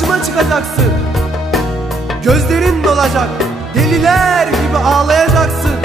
yanacaksın Gözlerin dolacak Deliler gibi ağlayacaksın.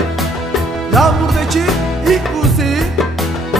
Yağmurdaki ilk buseyi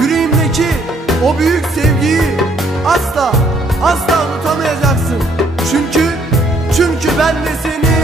Yüreğimdeki o büyük sevgiyi Asla asla unutamayacaksın. Çünkü çünkü ben de seni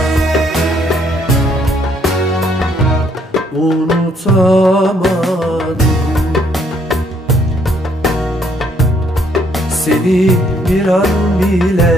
unutamadım Seni bir an bile.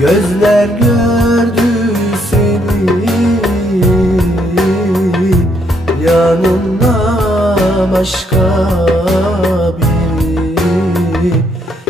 Gözler gördü seni Yanında başka biri.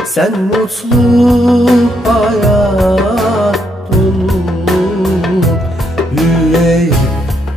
Sen mutlu hayat dolu Yüreği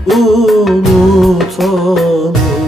unut onu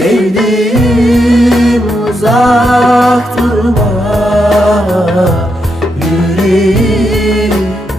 Sevdiğim uzak durma Yüreğim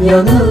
yanı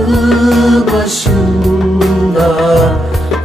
başında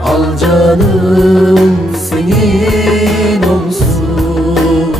Al canım senin olsun.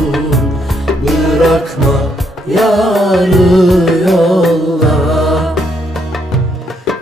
Bırakma yarı yolda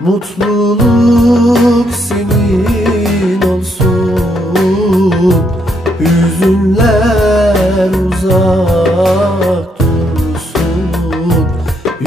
Mutluluk senin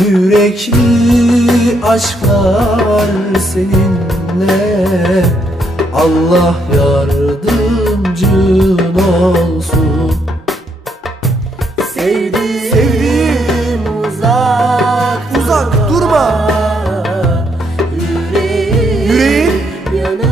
Yürekli aşklar seninle. Allah yardımcın olsun. Sevdiğim, Sevdiğim uzak uzak durma. Yüreğim, Yüreğin yanı,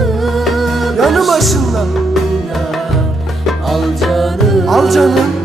yanı başında. Al canım, Al canım